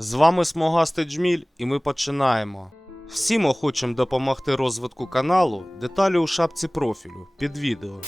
З вами Смогастий Джміль, і ми починаємо. Всім охочим допомогти розвитку каналу, деталі у шапці профілю під відео.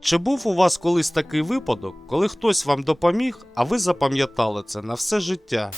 Чи був у вас колись такий випадок, коли хтось вам допоміг, а ви запам'ятали це на все життя?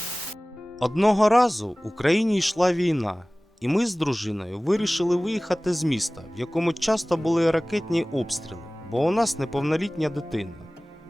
Одного разу в Україні йшла війна, і ми з дружиною вирішили виїхати з міста, в якому часто були ракетні обстріли, бо у нас неповнолітня дитина.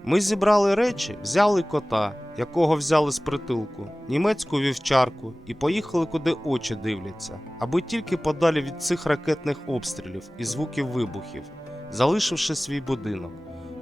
Ми зібрали речі, взяли кота, якого взяли з притулку, німецьку вівчарку і поїхали куди очі дивляться, аби тільки подалі від цих ракетних обстрілів і звуків вибухів, залишивши свій будинок.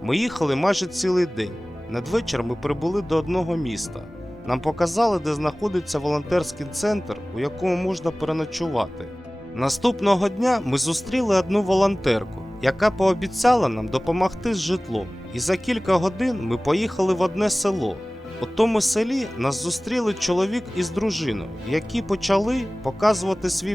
Ми їхали майже цілий день. Надвечір ми прибули до одного міста. Нам показали, де знаходиться волонтерський центр, у якому можна переночувати. Наступного дня ми зустріли одну волонтерку, яка пообіцяла нам допомогти з житлом. І за кілька годин ми поїхали в одне село. У тому селі нас зустріли чоловік із дружиною, які почали показувати свій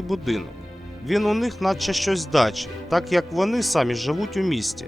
будинок. Він у них наче щось дачі, так як вони самі живуть у місті.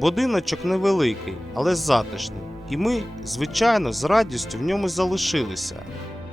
Будиночок невеликий, але затишний, і ми, звичайно, з радістю в ньому залишилися.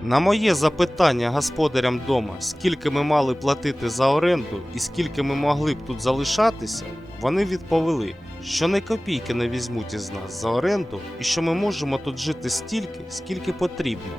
На моє запитання господарям дома, скільки ми мали платити за оренду і скільки ми могли б тут залишатися, вони відповіли, що не копійки не візьмуть із нас за оренду і що ми можемо тут жити стільки, скільки потрібно.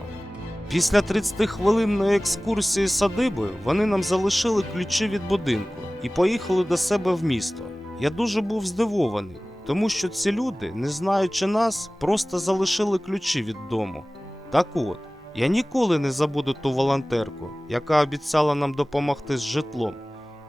Після 30-хвилинної екскурсії садибою вони нам залишили ключі від будинку і поїхали до себе в місто. Я дуже був здивований, тому що ці люди, не знаючи нас, просто залишили ключі від дому. Так от, я ніколи не забуду ту волонтерку, яка обіцяла нам допомогти з житлом,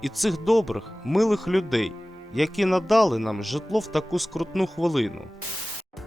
і цих добрих, милих людей, які надали нам житло в таку скрутну хвилину.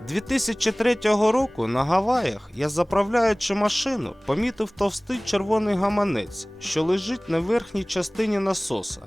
2003 року на Гаваях я заправляючи машину, помітив товстий червоний гаманець, що лежить на верхній частині насоса.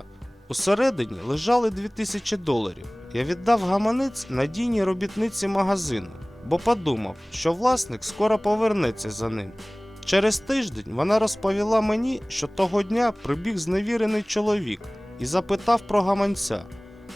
Усередині лежали 2000 доларів. Я віддав гаманець надійній робітниці магазину, бо подумав, що власник скоро повернеться за ним. Через тиждень вона розповіла мені, що того дня прибіг зневірений чоловік і запитав про гаманця.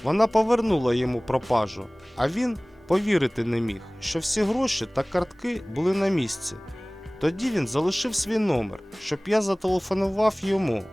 Вона повернула йому пропажу, а він повірити не міг, що всі гроші та картки були на місці. Тоді він залишив свій номер, щоб я зателефонував йому.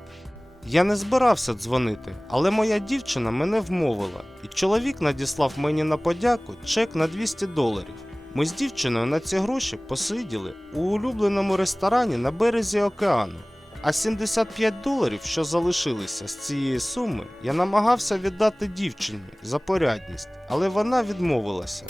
Я не збирався дзвонити, але моя дівчина мене вмовила, і чоловік надіслав мені на подяку чек на 200 доларів. Ми з дівчиною на ці гроші посиділи у улюбленому ресторані на березі океану. А 75 доларів, що залишилися з цієї суми, я намагався віддати дівчині за порядність, але вона відмовилася.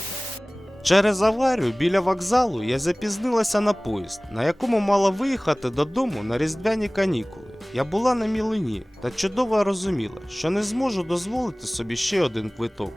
Через аварію біля вокзалу я запізнилася на поїзд, на якому мала виїхати додому на різдвяні канікули. Я була на мілині та чудово розуміла, що не зможу дозволити собі ще один квиток.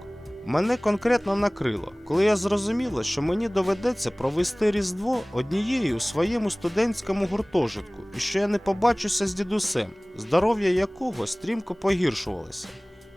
Мене конкретно накрило, коли я зрозуміла, що мені доведеться провести Різдво однією у своєму студентському гуртожитку і що я не побачуся з дідусем, здоров'я якого стрімко погіршувалося.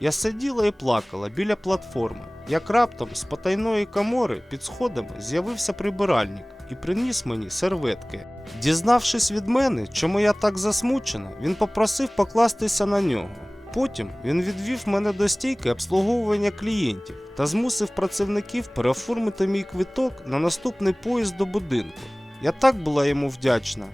Я сиділа і плакала біля платформи, як раптом з потайної камори під сходами з'явився прибиральник і приніс мені серветки. Дізнавшись від мене, чому я так засмучена, він попросив покластися на нього. Потім він відвів мене до стійки обслуговування клієнтів та змусив працівників переоформити мій квиток на наступний поїзд до будинку. Я так була йому вдячна,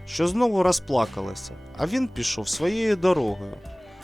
що знову розплакалася, а він пішов своєю дорогою.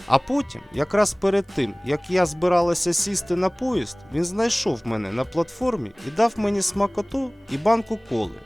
А потім, якраз перед тим, як я збиралася сісти на поїзд, він знайшов мене на платформі і дав мені смакоту і банку коли.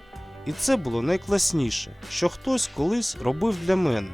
І це було найкласніше, що хтось колись робив для мене.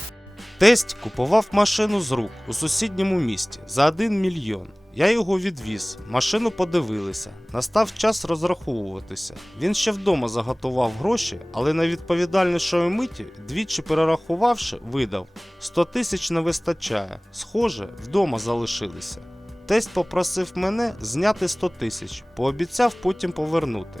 Тесть купував машину з рук у сусідньому місті за 1 мільйон. Я його відвіз, машину подивилися. Настав час розраховуватися. Він ще вдома заготував гроші, але на відповідальнішої миті, двічі перерахувавши, видав 100 тисяч не вистачає. Схоже, вдома залишилися. Тесть попросив мене зняти 100 тисяч, пообіцяв потім повернути.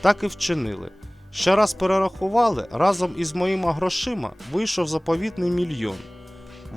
Так і вчинили. Ще раз перерахували, разом із моїми грошима вийшов заповітний мільйон.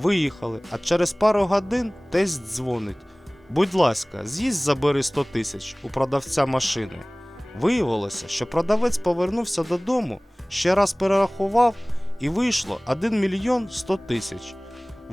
Виїхали, а через пару годин тесть дзвонить. Будь ласка, з'їсть забери 100 тисяч у продавця машини. Виявилося, що продавець повернувся додому, ще раз перерахував і вийшло 1 мільйон 100 тисяч.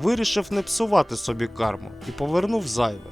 Вирішив не псувати собі карму і повернув зайве.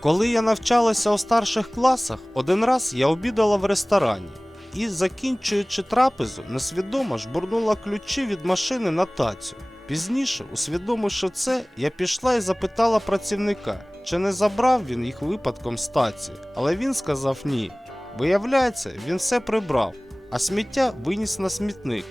Коли я навчалася у старших класах, один раз я обідала в ресторані. І, закінчуючи трапезу, несвідомо жбурнула ключі від машини на тацю. Пізніше, усвідомивши це, я пішла і запитала працівника, чи не забрав він їх випадком з таці, але він сказав ні. Виявляється, він все прибрав, а сміття виніс на смітник.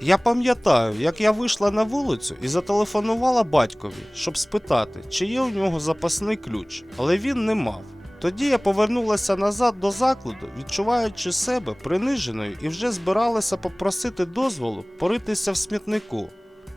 Я пам'ятаю, як я вийшла на вулицю і зателефонувала батькові, щоб спитати, чи є у нього запасний ключ, але він не мав. Тоді я повернулася назад до закладу, відчуваючи себе приниженою і вже збиралася попросити дозволу поритися в смітнику.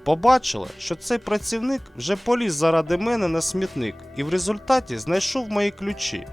Побачила, що цей працівник вже поліз заради мене на смітник і в результаті знайшов мої ключі.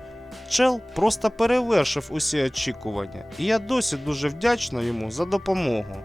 Чел просто перевершив усі очікування, і я досі дуже вдячна йому за допомогу.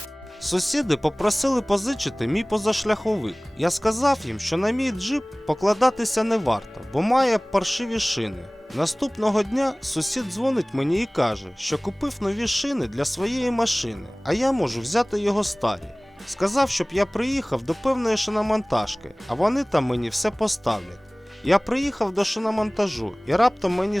Сусіди попросили позичити мій позашляховик. Я сказав їм, що на мій джип покладатися не варто, бо має паршиві шини. Наступного дня сусід дзвонить мені і каже, що купив нові шини для своєї машини, а я можу взяти його старі. Сказав, щоб я приїхав до певної шиномонтажки, а вони там мені все поставлять. Я приїхав до шиномонтажу і раптом мені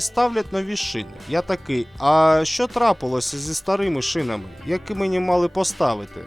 ставлять нові шини. Я такий, а що трапилося зі старими шинами, які мені мали поставити?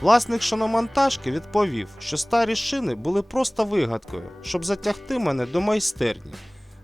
Власник шиномонтажки відповів, що старі шини були просто вигадкою, щоб затягти мене до майстерні.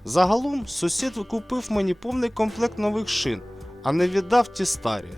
Загалом сусід купив мені повний комплект нових шин, а не віддав ті старі.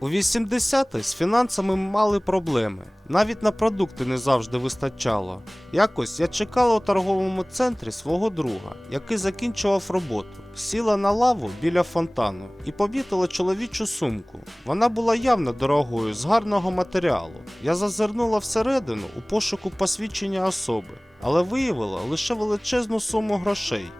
У 80-ті з фінансами мали проблеми. Навіть на продукти не завжди вистачало. Якось я чекала у торговому центрі свого друга, який закінчував роботу. Сіла на лаву біля фонтану і помітила чоловічу сумку. Вона була явно дорогою, з гарного матеріалу. Я зазирнула всередину у пошуку посвідчення особи, але виявила лише величезну суму грошей.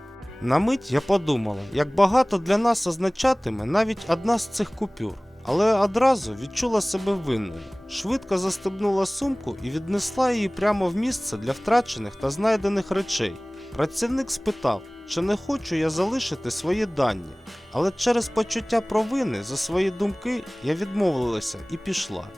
На мить я подумала, як багато для нас означатиме навіть одна з цих купюр. Але одразу відчула себе винною. Швидко застебнула сумку і віднесла її прямо в місце для втрачених та знайдених речей. Працівник спитав, чи не хочу я залишити свої дані, але через почуття провини за свої думки я відмовилася і пішла.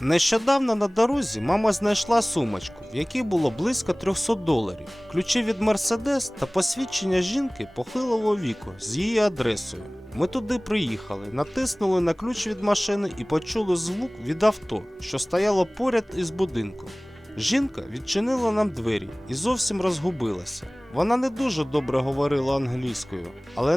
Нещодавно на дорозі мама знайшла сумочку, в якій було близько 300 доларів, ключі від Мерседес та посвідчення жінки похилого віку з її адресою. Ми туди приїхали, натиснули на ключ від машини і почули звук від авто, що стояло поряд із будинком. Жінка відчинила нам двері і зовсім розгубилася. Вона не дуже добре говорила англійською, але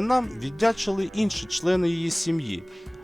нам віддячили інші члени її сім'ї.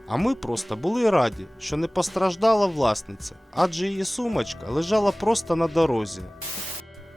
А ми просто були раді, що не постраждала власниця, адже її сумочка лежала просто на дорозі.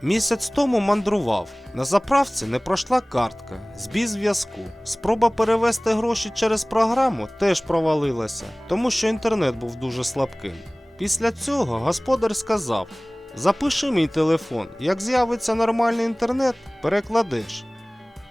Місяць тому мандрував. На заправці не пройшла картка, збій зв'язку. Спроба перевести гроші через програму теж провалилася, тому що інтернет був дуже слабким. Після цього господар сказав: Запиши мій телефон, як з'явиться нормальний інтернет, перекладеш.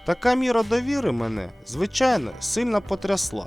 Така міра довіри мене, звичайно, сильно потрясла.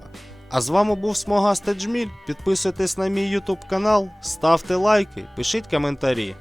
А з вами був Смогастий Джміль. Підписуйтесь на мій YouTube канал, ставте лайки, пишіть коментарі.